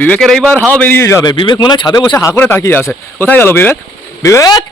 বিবেকের এইবার হাও বেরিয়ে যাবে। বিবেক মনে ছাদে বসে হা করে তাকিয়ে আছে। কোথায় গেল বিবেক? বিবেক?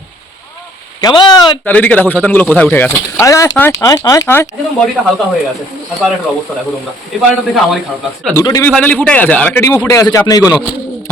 কেমন? তার এদিকে দেখো শতানগুলো কোথায় উঠে গেছে। আয় আয় আয় আয় আয় আয়। একদম বডিটা হালকা হয়ে গেছে। আর পায়রাটার অবস্থা দেখো তোমরা। এই পারেটা দেখে আমারই খারাপ লাগছে। দুটো টিভি ফাইনালি ফুটে গেছে আর একটা টিমও ফুটে গেছে চাপ নেই কোনো।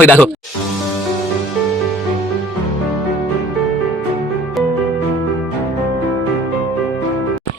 ওই দেখো।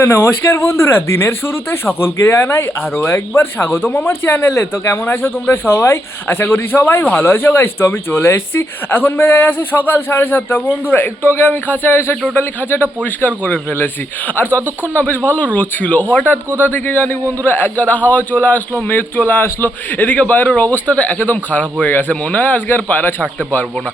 তো নমস্কার বন্ধুরা, দিনের শুরুতে সকলকে জানাই আরও একবার স্বাগতম আমার চ্যানেলে। তো কেমন আছো তোমরা সবাই? আশা করি সবাই ভালো আছো গাইস তো আমি চলে এসেছি। এখন বেজে গেছে সকাল সাড়ে সাতটা। বন্ধুরা, একটু আগে আমি খাঁচায় এসে টোটালি খাঁচাটা পরিষ্কার করে ফেলেছি। আর ততক্ষণ না বেশ ভালো রোদ ছিল। হঠাৎ কোথা থেকে জানি বন্ধুরা, এক গাদা হাওয়া চলে আসলো, মেঘ চলে আসলো। এদিকে বাইরের অবস্থাটা একদম খারাপ হয়ে গেছে। মনে হয় আজকে আর পায়রা ছাড়তে পারব না।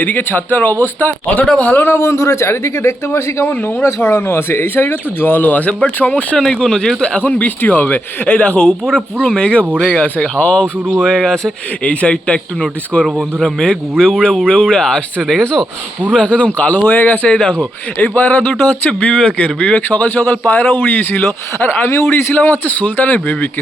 এদিকে ছাদটার অবস্থা অতটা ভালো না বন্ধুরা। চারিদিকে দেখতে পাচ্ছি কেমন নোংরা ছড়ানো আছে। এই সাইডে তো জলও আছে। বাট সমস্যা নেই কোনো, যেহেতু এখন বৃষ্টি হবে। এই দেখো, উপরে পুরো মেঘে ভরে গেছে, হাওয়াও শুরু হয়ে গেছে। এই সাইডটা একটু নোটিস করো বন্ধুরা, মেঘ উড়ে উড়ে উড়ে উড়ে আসছে, দেখেছ? পুরো একদম কালো হয়ে গেছে, এই দেখো। এই পায়রা দুটো হচ্ছে বিবেকের, বিবেক সকাল সকাল পায়রা উড়িয়েছিল, আর আমি উড়িয়েছিলাম হচ্ছে সুলতানের বেবিকে।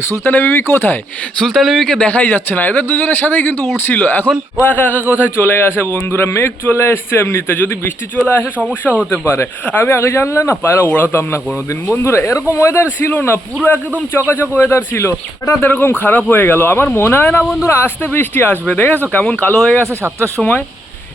সুলতানের বেবি কোথায়? সুলতানের বেবিকে দেখাই যাচ্ছে না, এদের দুজনের সাথেই কিন্তু উঠছিল এখন ও একা একা কোথায় চলে গেছে বন্ধুরা? মেঘ চলে এসছে এমনিতে, যদি বৃষ্টি চলে আসে সমস্যা হতে পারে। আমি আগে জানলে না, পায়রা ওড়াতাম না কোনোদিন বন্ধুরা, এরকম ওয়েদার ছিল না, পুরো একদম চকাচক ওয়েদার ছিল। হঠাৎ এরকম খারাপ হয়ে গেল। আমার মনে হয় না বন্ধুরা, আসতে বৃষ্টি আসবে, দেখেছ? কেমন কালো হয়ে গেছে সাতটার সময়।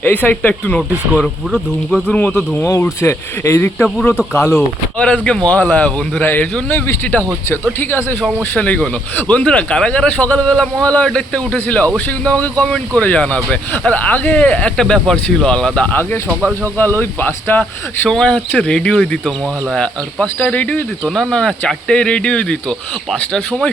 এই সাইডটা একটু নোটিস করো। পুরো ধূমকেতুর মতো ধোঁয়া উঠছে। এই দিকটা পুরো তো কালো। আবার আজকে মহালয়া বন্ধুরা, এর জন্যই বৃষ্টিটা হচ্ছে। তো ঠিক আছে, সমস্যা নেই কোনো। বন্ধুরা, কারা কারা সকালবেলা মহালয়া দেখতে উঠেছিল, অবশ্যই কিন্তু আমাকে কমেন্ট করে জানাবে। আর আগে একটা ব্যাপার ছিল আলাদা। আগে সকাল সকাল ওই পাঁচটা সময় হচ্ছে রেডিওই দিত মহালয়া। আর পাঁচটায় রেডিওই দিত? না না না, চারটেয় রেডিওই দিত। পাঁচটার সময়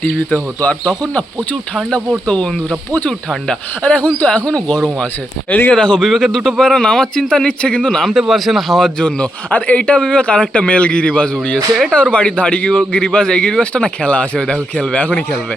টিভিতে হতো। আর তখন না প্রচুর ঠান্ডা পড়তো বন্ধুরা, প্রচুর ঠান্ডা। আর এখন তো এখনও গরম আছে। এদিকে দেখো বিবেকের দুটো পায়রা নামার চিন্তা নিচ্ছে, কিন্তু নামতে পারছে না হাওয়ার জন্য। আর এইটা বিবেক আর একটা মেল গিরিবাজ উড়িয়েছে। এটা ওর বাড়ির ধাড়ি গি- গিরিবাজ। এই গিরিবাজটা না খেলা আছে, ওই দেখো খেলবে, এখনই খেলবে।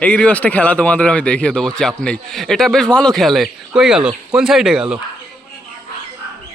এই গিরিবাজটা খেলা তোমাদের আমি দেখিয়ে দেবো, চাপ নেই। এটা বেশ ভালো খেলে। কই গেল? কোন সাইডে গেল?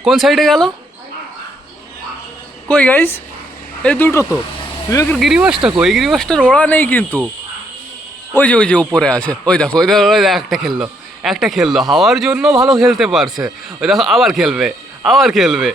কোন সাইডে গেল? কই গাইস এই দুটো তো। বিবেকের গিরিবাসটা কই? গিরিবাসটার ওড়া নেই কিন্তু। ওই যে ওই যে উপরে আছে। ওই দেখো ওই দেখো ওই দেখো, একটা খেললো। একটা খেললো। হাওয়ার জন্য ভালো খেলতে পারছে। ওই দেখো আবার খেলবে আবার খেলবে।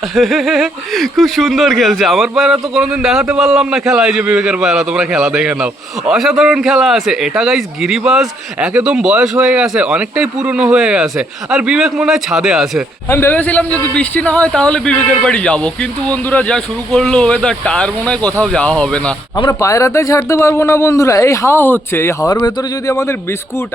খুব সুন্দর খেলছে। আমার পায়রা তো কোনোদিন দেখাতে পারলাম না খেলা, এই যে বিবেকের পায়রা, তোমরা খেলা দেখে নাও। অসাধারণ খেলা আছে। এটা গাইজ গিরিবাজ একদম বয়স হয়ে গেছে, অনেকটাই পুরনো হয়ে গেছে। আর বিবেক মনে হয় ছাদে আছে। আমি ভেবেছিলাম যদি বৃষ্টি না হয় তাহলে বিবেকের বাড়ি যাব। কিন্তু বন্ধুরা, যা শুরু করল ওয়েদারটা আর মনে হয় কোথাও যাওয়া হবে না। আমরা পায়রাতে ছাড়তে পারব না বন্ধুরা। এই হাওয়া হচ্ছে। এই হাওয়ার ভেতরে যদি আমাদের বিস্কুট,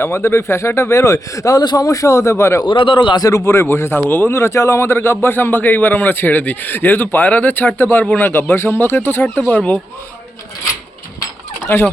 আমাদের ওই ফ্যাসাটা বেরোয়, তাহলে সমস্যা হতে পারে। ওরা ধরো গাছের উপরে বসে থাকব। বন্ধুরা, চলো আমাদের গাব্বা সাম্বাকে এইবার আমরা ছেড়ে দিই। যেহেতু পায়রাদের ছাড়তে পারব না, গাব্বার সাম্বাকে তো ছাড়তে পারব। আসো,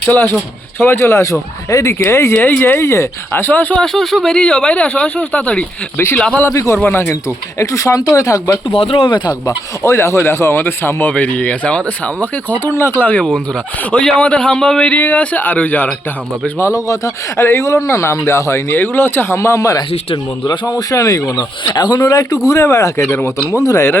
চলো আসো। সবাই চলে আসো। এইদিকে, এই যে এই যে এই যে। আসো আসো আসো আসো, বেরিয়ে যাও, বাইরে আসো আসো, তাড়াতাড়ি। বেশি লাফালাফি করবা না কিন্তু। একটু শান্ত হয়ে থাকবা, একটু ভদ্রভাবে থাকবা। ওই দেখো দেখো, আমাদের সাম্বা বেরিয়ে গেছে। আমাদের সাম্বাকে খতরনাক লাগে বন্ধুরা। ওই যে আমাদের হাম্বা বেরিয়ে গেছে, আর ওই যে আর একটা হাম্বা। বেশ ভালো কথা। আর এইগুলোর না নাম দেওয়া হয়নি। এগুলো হচ্ছে হাম্বা হাম্বার অ্যাসিস্ট্যান্ট বন্ধুরা, সমস্যা নেই কোনো। এখন ওরা একটু ঘুরে বেড়াক এদের মতন। বন্ধুরা, এরা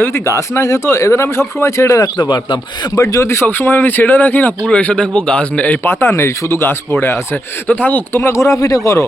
যদি গাছ না খেতো, এদের আমি সবসময় ছেড়ে রাখতে পারতাম। বাট যদি সবসময় আমি ছেড়ে রাখি না, পুরো এসে দেখব গাছ নেই, এই পাতা নেই, শুধু গাছ পড়ে আছে। তো থাকুক, তোমরা ঘোরাফিরে করো।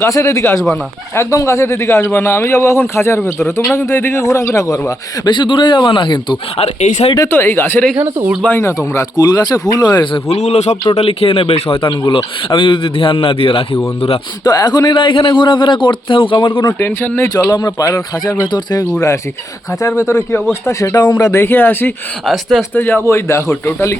গাছের এদিকে আসবা না। একদম গাছের এদিকে আসবা না। আমি যাব এখন খাঁচার ভেতরে। তোমরা কিন্তু এদিকে ঘোরাফেরা করবা। বেশি দূরে যাবা না কিন্তু। আর এই সাইডে তো, এই গাছের এইখানে তো উঠবাই না তোমরা। কুল গাছে ফুল হয়েছে। ফুলগুলো সব টোটালি খেয়ে নেবে শয়তানগুলো। আমি যদি ধ্যান না দিয়ে রাখি, বন্ধুরা। তো এখন এরা এখানে ঘোরাফেরা করতে থাকুক। আমার কোনো টেনশন নেই। চলো আমরা পায়রার খাঁচার ভেতর থেকে ঘুরে আসি। খাঁচার ভেতরে কী অবস্থা সেটাও আমরা দেখে আসি। আস্তে আস্তে যাব। ওই দেখো টোটালি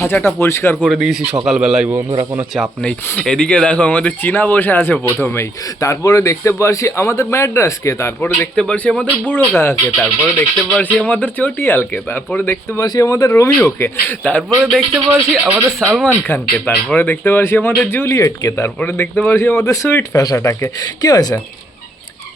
খাঁচাটা পরিষ্কার করে দিয়েছি সকালবেলায়, বন্ধুরা। কোনো চাপ নেই। এদিকে দেখো আমাদের চীনা বসে আছে প্রথমেই। তারপরে দেখতে পারছি আমাদের ম্যাড্রাসকে, তারপরে দেখতে পারছি আমাদের বুড়ো কাকাকে, তারপরে দেখতে পারছি আমাদের চটিয়ালকে, তারপরে দেখতে পারছি আমাদের রোমিওকে তারপরে দেখতে পারছি আমাদের সালমান খানকে, তারপরে দেখতে পারছি আমাদের জুলিয়েটকে, তারপরে দেখতে পারছি আমাদের সুইট ফ্যাসাটাকে কী হয়েছে?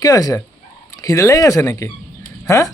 কী হয়েছে? খিদে লেগে গেছে নাকি? হ্যাঁ?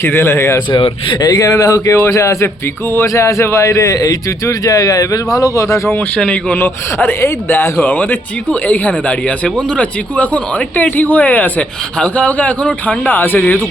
খিদে লেগে গেছে ওর। এইখানে দেখো কে বসে আছে, পিকু বসে আছে বাইরে, এই চুচুর জায়গায়। বেশ ভালো কথা, সমস্যা নেই কোনো। আর এই দেখো, আমাদের চিকু এইখানে দাঁড়িয়ে আছে। বন্ধুরা, চিকু এখন অনেকটাই ঠিক হয়ে গেছে। হালকা হালকা এখনও ঠান্ডা আছে, যেহেতু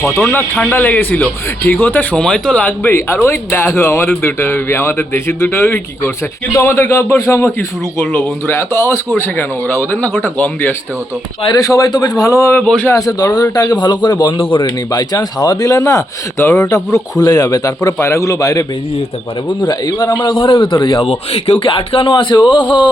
খতরনাক ঠান্ডা লেগেছিল। ঠিক হতে সময় তো লাগবেই। আর ওই দেখো, আমাদের দুটো বেবি আমাদের দেশের দুটো বেবি কি করছে। কিন্তু আমাদের গব্বর সম্ভব কি শুরু করল বন্ধুরা? এত আওয়াজ করছে কেন ওরা? ওদের না গোটা গম দিয়ে আসতে হতো। বাইরে সবাই তো বেশ ভালোভাবে বসে আছে। দরজাটা আগে ভালো করে বন্ধ করে নিই বাই চান্স হাওয়া দিলে না, দরজাটা পুরো খুলে যাবে, তারপরে পায়রাগুলো বাইরে বেরিয়ে যেতে পারে। বন্ধুরা, এইবার আমরা ঘরের ভেতরে যাব। কেউ কি আটকানো আছে? ওহো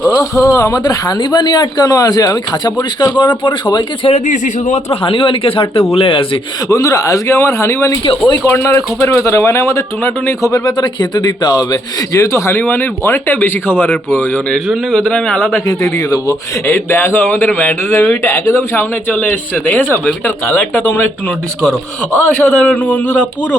ওহো, আমাদের হানিবানি আটকানো আছে। আমি খাঁচা পরিষ্কার করার পরে সবাইকে ছেড়ে দিয়েছি, শুধুমাত্র হানিবানিকে ছাড়তে ভুলে গেছি। বন্ধুরা, আজকে আমার হানিবানিকে ওই কর্নারে খোপের ভেতরে মানে আমাদের টুনাটুনি খোপের ভেতরে খেতে দিতে হবে। যেহেতু হানিবানির অনেকটাই বেশি খাবারের প্রয়োজন, এর জন্যই ওদের আমি আলাদা খেতে দিয়ে দেবো। এই দেখো, আমাদের ম্যাড্রেসের বেবিটা একদম সামনে চলে এসছে। দেখেছ, বেবিটার কালারটা তোমরা একটু নোটিস করো। অসাধারণ বন্ধুরা, পুরো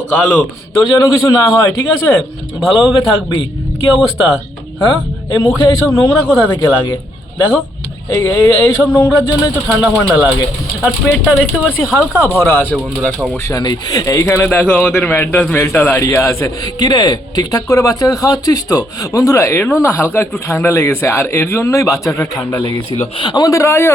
কালো। তোর যেন কিছু না হয়, ঠিক আছে? ভালোভাবে থাকবি। কি অবস্থা? হ্যাঁ? এই মুখে এইসব নোংরা কোথা থেকে লাগে? দেখো, এই, এই- এইসব নোংরার জন্যই তো ঠান্ডা ফান্ডা লাগে। আর পেটটা দেখতে পাচ্ছি হালকা ভরা আছে, বন্ধুরা, সমস্যা নেই। এইখানে দেখো আমাদের ম্যাড্রাস মেলটা দাঁড়িয়ে আছে। কিরে, ঠিকঠাক করে বাচ্চাকে খাওয়াচ্ছিস তো? বন্ধুরা এরও না হালকা একটু ঠান্ডা লেগেছে, আর এর জন্যই বাচ্চাটা ঠান্ডা লেগেছিল। আমাদের রাজা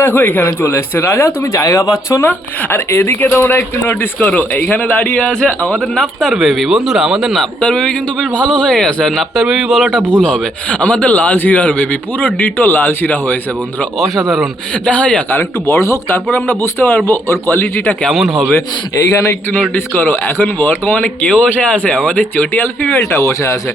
দেখো এখানে চলে এসছে। রাজা, তুমি জায়গা পাচ্ছ না? আর এদিকে তোমরা একটু নোটিস করো, এইখানে দাঁড়িয়ে আছে আমাদের নাপ্তার বেবি বন্ধুরা, আমাদের নাপ্তার বেবি কিন্তু বেশ ভালো হয়ে গেছে। আর নাপ্তার বেবি বলাটা ভুল হবে। আমাদের লাল শিরার বেবি পুরো ডিটো লাল শিরা হয়েছে, বন্ধুরা, অসাধারণ। দেখা যাক আর একটু বড় হোক, তারপর আমরা বুঝতে পারব ওর কোয়ালিটিটা কেমন হবে। এইখানে একটু নোটিস করো, এখন বর্তমানে কেউ বসে আছে, আমাদের চটিয়াল ফিমেলটা বসে আছে।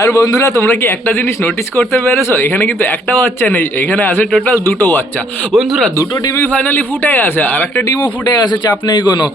আর বন্ধুরা, তোমরা কি একটা জিনিস নোটিস করতে পেরেছ? এখানে কিন্তু একটা বাচ্চা নেই, এখানে আছে টোটাল দুটো বাচ্চা। বন্ধুরা, দুটো ডিমই ফাইনালি ফুটে গেছে, আর একটা ডিমও ফুটে গেছে, চাপ নেই কোনো।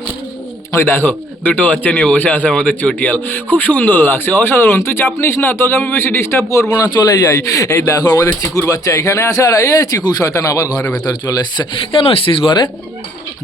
ওই দেখো, দুটো বাচ্চা নিয়ে বসে আছে আমাদের চটিয়াল। খুব সুন্দর লাগছে, অসাধারণ। তুই চাপ নিস না, তোকে আমি বেশি ডিস্টার্ব করব না, চলে যাই। এই দেখো, আমাদের চিকুর বাচ্চা এখানে আছে, আর এই চিকু, শয়তান আবার ঘরের ভেতরে চলে এসছে। কেন এসছিস ঘরে?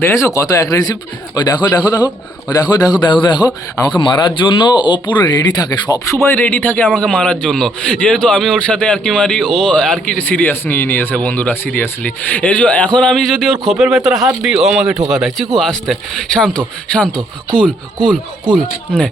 দেখেছ কত অ্যাগ্রেসিভ ওই দেখো দেখো দেখো, ওই দেখো দেখো দেখো দেখো, আমাকে মারার জন্য ও পুরো রেডি থাকে সব সময় রেডি থাকে আমাকে মারার জন্য। যেহেতু আমি ওর সাথে আর কি মারি, ও আর কি সিরিয়াস নিয়ে নিয়েছে বন্ধুরা সিরিয়াসলি এই যে এখন আমি যদি ওর খোপের ভেতরে হাত দিই, ও আমাকে ঠোকা দেয়। চিকু, আসতে। শান্ত শান্ত, কুল কুল কুল। নে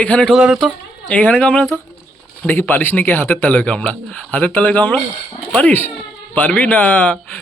এইখানে ঠোকা দে তো। এইখানে কামড়া তো। দেখি পারিস নাকি হাতের তালয় কামড়া? হাতের তালয় কামড়া? পারিস? পারবি না?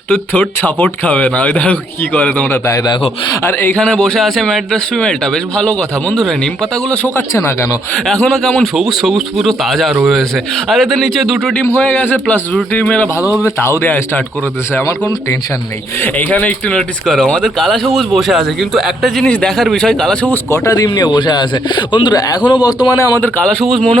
তো ঠোঁট সাপোর্ট খাবে না। ওই দেখো কী করে তোমরা, তাই দেখো। আর এইখানে বসে আছে ম্যাড্রাস ফিমেলটা। বেশ ভালো কথা। বন্ধুরা, নিম পাতাগুলো শোকাচ্ছে না কেন? এখনও কেমন সবুজ সবুজ পুরো তাজা রয়েছে। আর এদের নিচে দুটো ডিম হয়ে গেছে প্লাস দুটো ডিম এরা ভালোভাবে তাও দেওয়া স্টার্ট করে দিয়েছে। আমার কোনো টেনশন নেই। এইখানে একটু নোটিস করো, আমাদের কালা সবুজ বসে আছে, কিন্তু একটা জিনিস দেখার বিষয়, কালা সবুজ কটা ডিম নিয়ে বসে আছে? বন্ধুরা এখনও বর্তমানে আমাদের কালা সবুজ মনে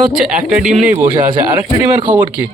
হচ্ছে একটা ডিম নিয়েই বসে আছে। আর একটা ডিমের খবর কি?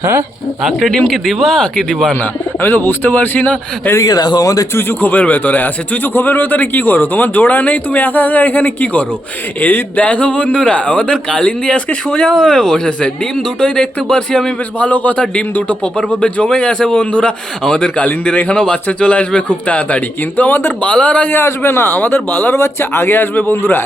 হ্যাঁ একটা ডিম কি দিবা কি দিবা না আমি তো বুঝতে পারছি না। এদিকে দেখো, আমাদের চুচু খোপের ভেতরে আছে। চুচু খোপের ভেতরে কি করো? তোমার জোড়া নেই, তুমি একা একা এখানে কি করো? এই দেখো বন্ধুরা, আমাদের কালিন্দি আজকে সোজাভাবে বসেছে। ডিম দুটোই দেখতে পারছি আমি, বেশ ভালো কথা। ডিম দুটো প্রপারভাবে জমে গেছে বন্ধুরা। আমাদের কালিন্দির এখানেও বাচ্চা চলে আসবে খুব তাড়াতাড়ি। কিন্তু আমাদের বালার আগে আসবে না। আমাদের বালার বাচ্চা আগে আসবে বন্ধুরা।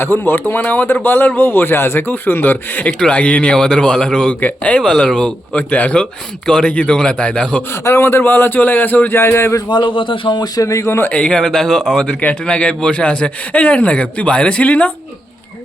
এখন বর্তমানে আমাদের বালার বউ বসে আছে, খুব সুন্দর। একটু রাগিয়ে নি আমাদের বালার বউকে। এই বালার বউ, ওই দেখো, করে কি তোমরা তাই দেখো। আর আমাদের বালা চলে গেছে, ওর জায়গায় বেশ ভালো কথা, সমস্যা নেই কোনো। এইখানে দেখো, আমাদের ক্যাটরিনা গাইব বসে আছে। এই ক্যাটরিনা গাইব তুই বাইরে ছিলি না?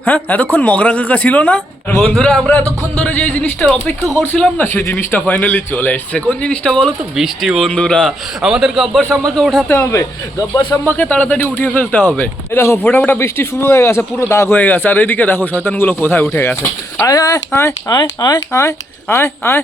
হ্যাঁ এতক্ষণ মগরা কাকা ছিল না? বন্ধুরা, আমরা এতক্ষণ ধরে যে জিনিসটার অপেক্ষা করছিলাম না, সেই জিনিসটা ফাইনালি চলে এসছে। কোন জিনিসটা বলো তো? বৃষ্টি, বন্ধুরা। আমাদের গব্বর সাম্মাকে ওঠাতে হবে। গব্বর সাম্মাকে তাড়াতাড়ি উঠিয়ে ফেলতে হবে। এই দেখো ফোটা ফোটা বৃষ্টি শুরু হয়ে গেছে, পুরো দাগ হয়ে গেছে। আর এদিকে দেখো, শয়তানগুলো কোথায় উঠে গেছে? আয় আয় আয় আয় আয় আয় আয় আয়।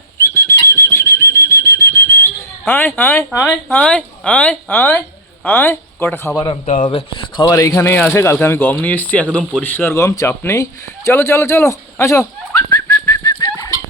আয় আয় আয় আয় আয় আয় আয় কটা খাবার আনতে হবে খাবার এইখানেই আছে কালকে আমি গম নিয়ে এসেছি একদম পরিষ্কার গম চাপ নেই চলো চলো চলো আসো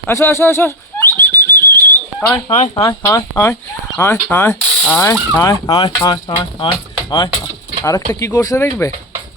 আসো আসো আসো আয় আয় আয় আয় আয় আয় আয় আয় আয় আর একটা কী করছে দেখবে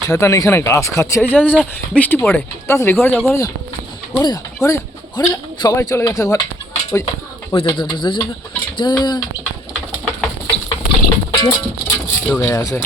শয়তান এখানে গাছ খাচ্ছে এই যা যা, বৃষ্টি পড়ে তাড়াতাড়ি ঘরে যা ঘরে যা ঘরে যা ঘরে যা ঘরে যা সবাই চলে গেছে ঘর ওই Oi, deu, deu, deu, deu, deu, deu. Eu ganhei essa.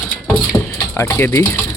Aqui é de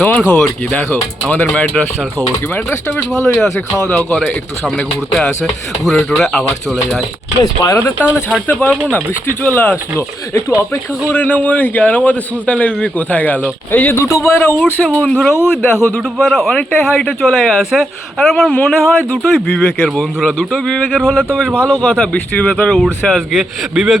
তোমার খবর কি? দেখো, আমাদের ম্যাড্রাসটার খবর কি? ম্যাড্রাসটা বেশ ভালোই আছে খাওয়া দাওয়া করে, একটু সামনে ঘুরতে আসে ঘুরে টুরে আবার চলে যায়। বেশ, পায়রাদের তাহলে ছাড়তে পারব না, বৃষ্টি চলে আসলো। একটু অপেক্ষা করে নেব নাকি আর আমাদের সুলতানের বিবি কোথায় গেল? এই যে দুটো পায়রা উঠছে বন্ধুরা, ওই দেখো, দুটো পায়রা অনেকটাই হাইটে চলে গেছে। আর আমার মনে হয় দুটোই বিবেকের বন্ধুরা, দুটোই বিবেকের হলে তো বেশ ভালো কথা, বৃষ্টির ভেতরে উঠছে আজকে। বিবেক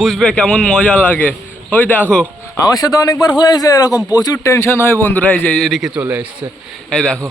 বুঝবে কেমন মজা লাগে। ওই দেখো আমার সাথে অনেকবার হয়েছে, এরকম প্রচুর টেনশন হয় বন্ধুরা, এই যে এদিকে চলে এসছে। এই দেখো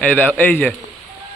এই দেখো, এই যে,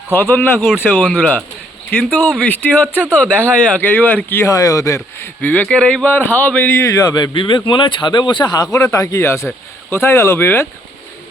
খতরনাক উঠছে বন্ধুরা। কিন্তু বৃষ্টি হচ্ছে তো, দেখা যাক এইবার কি হয় ওদের। বিবেকের এইবার হাওয়া বেরিয়ে যাবে। বিবেক মনে হয় ছাদে বসে হা করে তাকিয়ে আছে। কোথায় গেল বিবেক?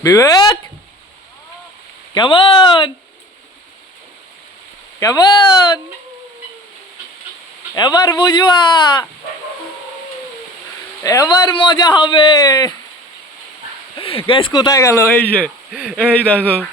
বিবেক! কেমন? কেমন? এবার বুঝবা! এবার মজা হবে। গ্যাস কোথায় গেল? এই যে, এই দেখো।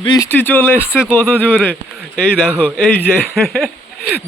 বৃষ্টি চলে এসছে কত জোরে। এই দেখো, এই যে।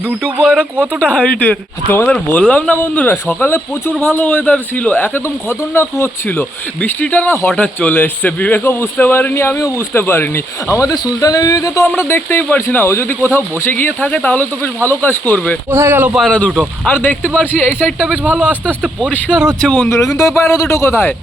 দুটো পয়রা কতটা হাইটে তোমাদের বললাম না বন্ধুরা, সকালে প্রচুর ভালো ওয়েদার ছিল, একদম খতরনাক রোদ ছিল। বৃষ্টিটা না হঠাৎ চলে এসছে, বিবেকও বুঝতে পারিনি, আমিও বুঝতে পারিনি। আমাদের সুলতানের বিবেকে তো আমরা দেখতেই পারছি না, ও যদি কোথাও বসে গিয়ে থাকে তাহলে তো বেশ ভালো কাজ করবে। কোথায় গেল পায়রা দুটো? আর দেখতে পারছি এই সাইডটা বেশ ভালো, আস্তে আস্তে পরিষ্কার হচ্ছে বন্ধুরা, কিন্তু ওই পায়রা দুটো কোথায়?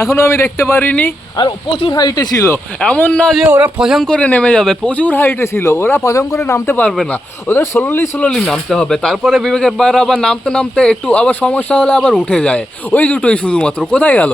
এখনও আমি দেখতে পারিনি। আর প্রচুর হাইটে ছিল। এমন না যে ওরা ফজাং করে নেমে যাবে, প্রচুর হাইটে ছিল। ওরা ফজাং করে নামতে পারবে না। ওদের স্লোলি স্লোলি নামতে হবে। তারপরে বিবেকের বাইরে আবার নামতে নামতে একটু আবার সমস্যা হলে আবার উঠে যায়। ওই দুটোই শুধুমাত্র। কোথায় গেল?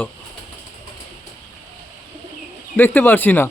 দেখতে পারছি না।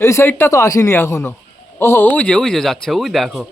এই সাইডটা তো আসেনি এখনও ওহো, ওই যে ওই যে যাচ্ছে। ওই দেখো।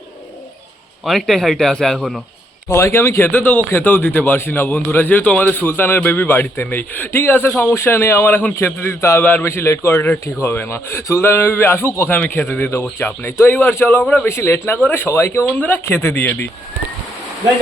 অনেকটাই হাইটে আছে এখনও। সবাইকে আমি খেতে দেবো, খেতেও দিতে পারছি না বন্ধুরা, যেহেতু আমাদের সুলতানের বেবি বাড়িতে নেই। ঠিক আছে, সমস্যা নেই, আমার এখন খেতে দিতে হবে, আর বেশি লেট করাটা ঠিক হবে না। সুলতানের বেবি আসুক, ওকে আমি খেতে দিয়ে দেবো, চাপ নেই। তো এইবার চলো আমরা বেশি লেট না করে সবাইকে বন্ধুরা খেতে দিয়ে দিই।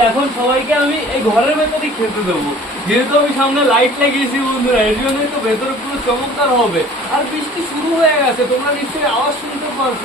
এখন সবাইকে আমি এই ঘরের ভেতরেই খেতে দেবো। যেহেতু আমি সামনে লাইট লাগিয়েছি বন্ধুরা, এর জন্যই তো ভেতরে পুরো চমৎকার হবে। আর বৃষ্টি শুরু হয়ে গেছে, তোমরা নিশ্চয়ই আওয়াজ শুনতে পারছ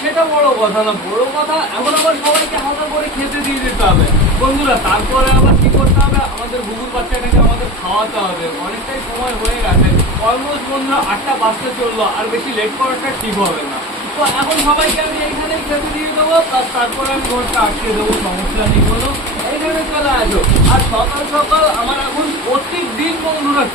সেটা বড় কথা না, বড় কথা এখন আবার সবাইকে হালকা করে খেতে দিয়ে দিতে হবে। বন্ধুরা, তারপরে আবার কি করতে হবে? আমাদের গুগুর বাচ্চাটাকে আমাদের খাওয়াতে হবে। অনেকটাই সময় হয়ে গেছে। অলমোস্ট বন্ধুরা, আটটা বাজতে চলল। আর বেশি লেট করাটা ঠিক হবে না। তো এখন সবাইকে আমি এইখানেই খেতে দিয়ে দেবো। তার তারপরে আমি ঘরটা আটকে দেবো। সমস্যা নেই কোনো। এইখানে চলে আসো। আর সকাল সকাল আমার এখন প্রত্যেক দিন বন্ধুরা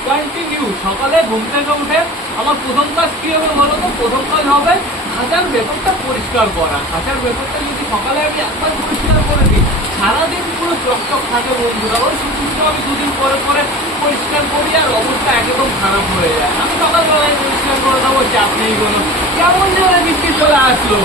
কন্টিনিউ সকালে ঘুম থেকে উঠে আমার প্রথম কাজ কি হবে বলো তো? প্রথম কাজ হবে খাঁচার ভেতরটা পরিষ্কার করা। খাঁচার ভেতরটা যদি সকালে আমি একবার পরিষ্কার করে দিই, সারাদিন পুরো চকচক থাকে বন্ধুরা। ওই শুধু আমি দুদিন পরে পরে পরিষ্কার করি আর অবস্থা একদম খারাপ হয়ে যায়। আমি সকালবেলায় পরিষ্কার করে দেবো, চাপ নেই কোনো। কেমন জোরে বৃষ্টি চলে আসলো।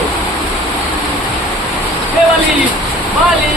বালি বালি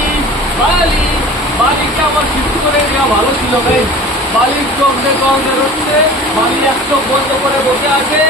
বালি বালিকে আমার শিফট করে দেওয়া ভালো ছিল ভাই বালির চোখ কম বেরোচ্ছে বালি এক চোখ বন্ধ করে বসে আছে।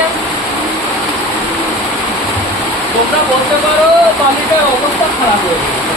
তোমরা বলতে পারো বালিটার অবস্থা খারাপ হয়ে গেছে।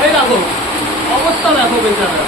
এই দেখো, অবস্থা দেখো বেচারা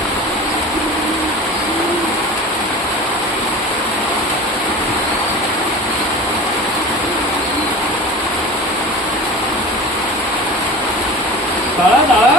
দাঁড়া দাঁড়া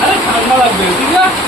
আরে ঠান্ডা লাগবে ঠিক আছে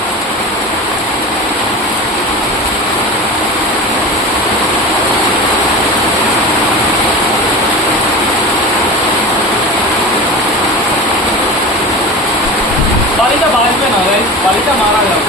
বাড়িটা বাঁচবে না ভাই বাড়িটা মারা যাবে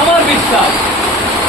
আমার বিশ্বাস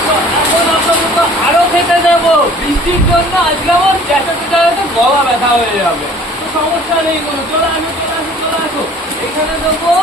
তো এখন আপাতত আরও খেতে দেবো বৃষ্টির জন্য আজকে আমার চেঁচাতে চেঁচাতে গলা ব্যথা হয়ে যাবে তো সমস্যা নেই কোনো চলে আসো চলে আসো চলে আসো এখানে দেবো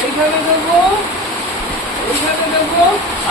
এইখানে দেবো এইখানে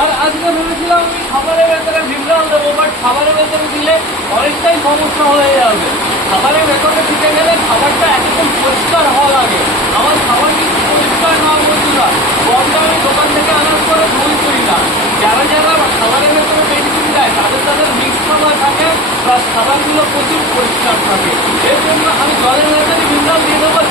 আর আজকে ভেবেছিলাম আমি খাবারের ভেতরে ভিমরাল দেবো বাট খাবারের ভেতরে দিলে অনেকটাই সমস্যা হয়ে যাবে। খাবারের ভেতরে দিতে গেলে খাবারটা একদম পরিষ্কার হওয়া লাগে। আমার খাবার কিন্তু পরিষ্কার না বন্ধুরা। গন্ধ আমি দোকান থেকে আনার পরে ভুল করি না। যারা যারা খাবারের ভেতরে মেডিসিন দেয়, তাদের তাদের মিক্স খাবার থাকে প্লাস খাবারগুলো প্রচুর পরিষ্কার থাকে। এর জন্য আমি জলের ভেতরে ভিমরাল দিয়ে দেবো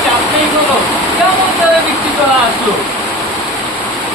নেই কোনো কেমন তারা বিক্রি চলে আসলো?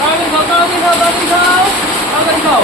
তাহলে সকালে খাও তাড়াতাড়ি খাও তাড়াতাড়ি খাও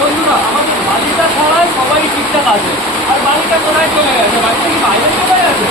বন্ধুরা, আমাদের বাড়িটা ছাড়াই সবাই ঠিকঠাক আছে। আর বাড়িটা কোথায় চলে গেছে? বাড়িটা কি বাইরে চলে গেছে?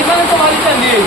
এখানে তো বাড়িটা নেই।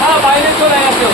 হ্যাঁ বাইরে চলে গেছে।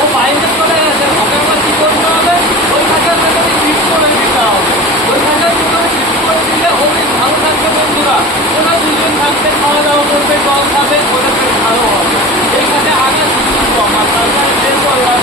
ও বাইরে চলে গেছে। ওকে আমার কি করতে হবে? ওই থাকার ভেতরে শিফট করে দিতে হবে। ওই থাকার ভেতরে শিফট করে দিলে ও ভালো থাকবে, বন্ধুরা। ওরা দুজন থাকবে খাওয়া দাওয়া করবে, জল খাবে ওদের বেশ ভালো হবে। এইখানে আগে সুযোগ কম তারপরে বের করলাম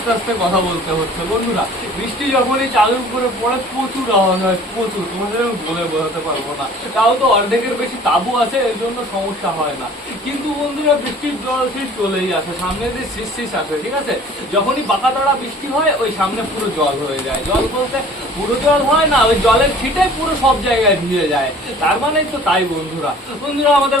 আস্তে কথা বলতে হচ্ছে। বন্ধুরা, বৃষ্টি যখনই চালুর করে পড়ে, প্রচুর আওয়াজ হয়, প্রচুর। তোমাদের বলে বোঝাতে পারব না। তাও তো অর্ধেকের বেশি তাবু আছে, এর জন্য সমস্যা হয় না। কিন্তু বন্ধুরা, বৃষ্টির জল শীষ চলেই আসে, সামনে যে শীষ শীষ আসে, ঠিক আছে? যখনই বাঁকা তড়া বৃষ্টি হয়, ওই সামনে পুরো জল হয়ে যায়। জল বলতে পুরো জল হয় না, ওই জলের ছিটে পুরো সব জায়গায় ভিজে যায়। তার মানে তো তাই, বন্ধুরা। বন্ধুরা, আমাদের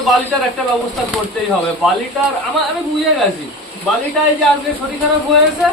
বালিটার একটা ব্যবস্থা করতেই হবে। বালিটার আমার আমি বুঝে গেছি। বালিটায় যে আজকে শরীর খারাপ হয়েছে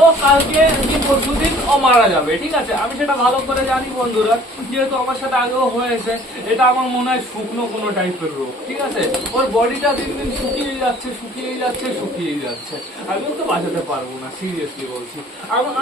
ও কালকে কি পরশু দিন ও মারা যাবে, ঠিক আছে? আমি সেটা ভালো করে জানি বন্ধুরা, যেহেতু আমার সাথে আগেও হয়েছে, এটা আমার মনে হয় শুকনো কোনো টাইপের রোগ, ঠিক আছে? ওর বডিটা দিন দিন শুকিয়ে যাচ্ছে শুকিয়ে যাচ্ছে শুকিয়ে যাচ্ছে। আমি ওকে বাঁচাতে পারব না সিরিয়াসলি বলছি।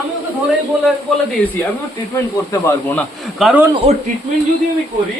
আমি ওকে ধরেই বলে বলে দিয়েছি আমি ওর ট্রিটমেন্ট করতে পারব না। কারণ ওর ট্রিটমেন্ট যদি আমি করি,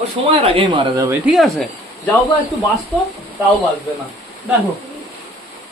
ও সময়ের আগেই মারা যাবে, ঠিক আছে? যাও বা একটু বাঁচতো, তাও বাঁচবে না। দেখো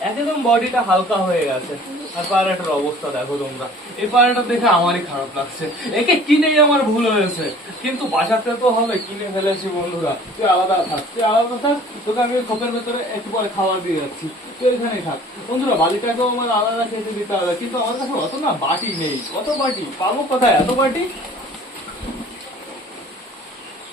একদম বডিটা হালকা হয়ে গেছে। আর পায়রাটার অবস্থা দেখো তোমরা। এই পায়রাটা দেখে আমারই খারাপ লাগছে। একে কিনেই আমার ভুল হয়েছে। কিন্তু বাঁচাতে তো হবে, কিনে ফেলেছি বন্ধুরা। তুই আলাদা থাক, তুই আলাদা থাক। তোকে আমি খোপের ভেতরে একটু পরে খাবার দিয়ে যাচ্ছি। তুই এখানেই থাক। বন্ধুরা বালিটাকেও আমার আলাদা খেতে দিতে হবে। কিন্তু আমার কাছে অত না বাটি নেই। কত বাটি। পাবো কোথায়? এত বাটি?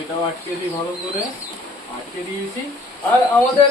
এটাও আটকে দিই ভালো করে। আটকে দিয়েছি আর আমাদের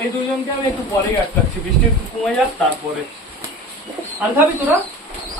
এই দুজনকে আমি একটু পরেই আটকাচ্ছি বৃষ্টি একটু কমে যাক তারপরে আর খাবি তোরা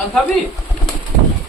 আর খাবি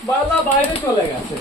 বালা বাইরে চলে গেছে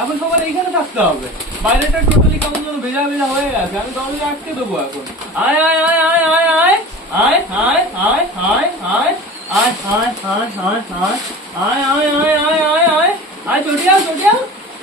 এখন সবার এইখানে থাকতে হবে বাইরেটা টোটালি কেমন যেন ভেজা ভেজা হয়ে গেছে আমি দরজা আটকে দেবো এখন আয় আয় আয় আয় আয় আয় আয় আয় আয় আয় আয় আয় আয় আয় আয় আয় আয় আয় আয় আয় আয় আয় আয় চটিয়া চটিয়া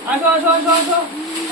আসো আসো আসো আসো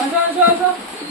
আসো আসো আসো বেশ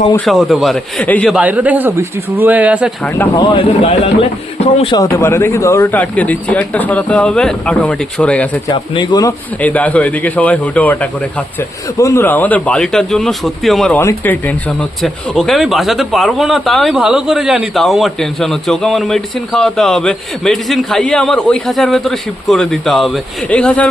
সমস্যা হতে পারে। এই যে বাইরে দেখেছ, বৃষ্টি শুরু হয়ে গেছে, ঠান্ডা হাওয়া এদের গায়ে লাগলে সমস্যা হতে পারে। দেখি আটকে দিচ্ছি একটা সরাতে হবে অটোমেটিক সরে গেছে, চাপ নেই কোনো। এই দেখো, এদিকে সবাই হুটোবাটা করে খাচ্ছে। বন্ধুরা, আমাদের বাড়িটার জন্য সত্যি আমার অনেকটাই টেনশন হচ্ছে। ওকে আমি বাঁচাতে পারব না, তা আমি ভালো করে জানি, তাও আমার টেনশন হচ্ছে। ওকে আমার মেডিসিন খাওয়াতে হবে। মেডিসিন খাইয়ে আমার ওই খাঁচার ভেতরে শিফট করে দিতে হবে। এই খাঁচার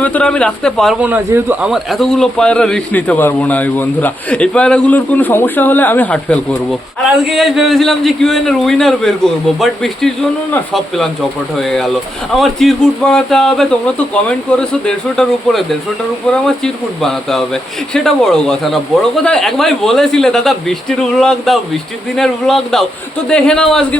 ভেতরে আমি রাখতে পারব না, যেহেতু আমার এতগুলো পায়রা রিস্ক নিতে পারব না আমি বন্ধুরা। এই পায়রাগুলোর কোনো সমস্যা হলে আমি হার্ট ফেল করব। আর আজকে গাইজ ভেবেছিলাম যে কিউ এর উইনার বের করব বাট বৃষ্টির জন্য না সব প্ল্যান চপট হয়ে গেল। আমার চিরকুট বানাতে হবে, তোমরা তো কমেন্ট করেছ দেড়শোটার উপরে দেড়শোটার উপরে আমার চিরকুট বানাতে হবে। সেটা বড় কথা না, বড় কথা এক ভাই বলেছিলে, দাদা, বৃষ্টির ব্লগ দাও, বৃষ্টির দিনের ব্লগ দাও। তো দেখে নাও আজকে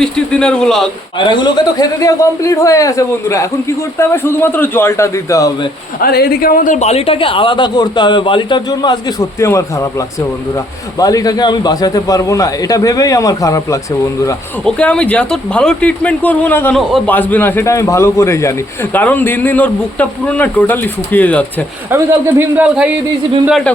বৃষ্টির দিনের ব্লগ পায়রাগুলোকে তো খেতে দেওয়া কমপ্লিট হয়ে গেছে বন্ধুরা, এখন কি করতে হবে? শুধুমাত্র জলটা দিতে হবে। আর এদিকে আমাদের বালিটাকে আলাদা করতে হবে। বালিটার জন্য আজকে সত্যি আমার খারাপ লাগছে বন্ধুরা। বালিটাকে আমি বাঁচাতে পারব না, এটা ভেবেই আমার খারাপ লাগছে বন্ধুরা। ওকে আমি যত ভালো ট্রিটমেন্ট করব না কেন, ও বাঁচবে না, সেটা আমি ভালো করে জানি। কারণ দিন দিন ওর বুকটা পুরো না টোটালি শুকিয়ে যাচ্ছে। আমি কালকে ভীমরাল খাইয়ে দিয়েছি। ভীমরালটা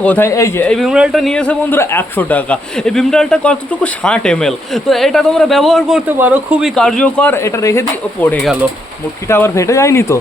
কোথায়? এই যে, এই ভীমরালটা নিয়েছে বন্ধুরা, একশো টাকা। এই ভীমরালটা কতটুকু? ষাট এম তো এটা তোমরা ব্যবহার করতে পারো, খুবই কার্যকর। এটা রেখে দিই, ও পড়ে গেল। মুটকিটা আবার ফেটে যায়নি তো?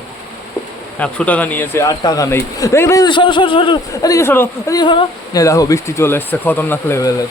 একশো টাকা নিয়েছে, আর টাকা নেই। সরো সরো সরো এদিকে সরো এদিকে সরো। দেখো, বৃষ্টি চলে এসছে, খতরনাক লেভেলের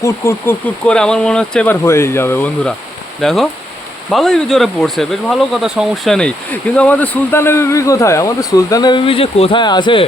কুট কুট কুট কুট করে আমার মনে হচ্ছে এবার হয়ে যাবে, বন্ধুরা। দেখো, ভালোই জোরে পড়ছে, বেশ ভালো কথা, সমস্যা নেই। কিন্তু আমাদের সুলতানের বিবি কোথায়? আমাদের সুলতানের বিবি যে কোথায় আছে?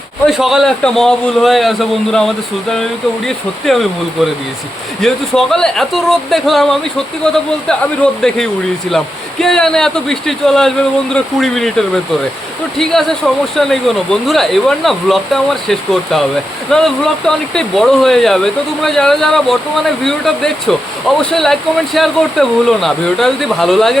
ওই সকালে একটা মহাভুল হয়ে গেছে, বন্ধুরা। আমাদের সুলতানের বিবিকে উড়িয়ে সত্যি আমি ভুল করে দিয়েছি। যেহেতু সকালে এত রোদ দেখলাম, আমি সত্যি কথা বলতে আমি রোদ দেখেই উড়িয়েছিলাম। কে জানে এত বৃষ্টি চলে আসবে বন্ধুরা কুড়ি মিনিটের ভেতরে। তো ঠিক আছে, সমস্যা নেই কোনো। বন্ধুরা, এবার না ব্লগটা আমার শেষ করতে হবে। নাহলে ব্লগটা অনেকটাই বড় হয়ে যাবে। তো তোমরা যারা যারা বর্তমানে ভিডিওটা দেখছ, অবশ্যই লাইক কমেন্ট শেয়ার করতে ভুলো না। ভিডিওটা যদি ভালো লাগে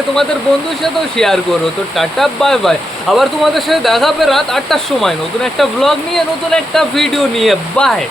তোমাদের বন্ধুর সাথেও শেয়ার করো। তো টাটা বাই বাই আবার তোমাদের সাথে দেখাবে রাত আটটার সময়। নতুন একটা ব্লগ নিয়ে, নতুন একটা ভিডিও নিয়ে। বাই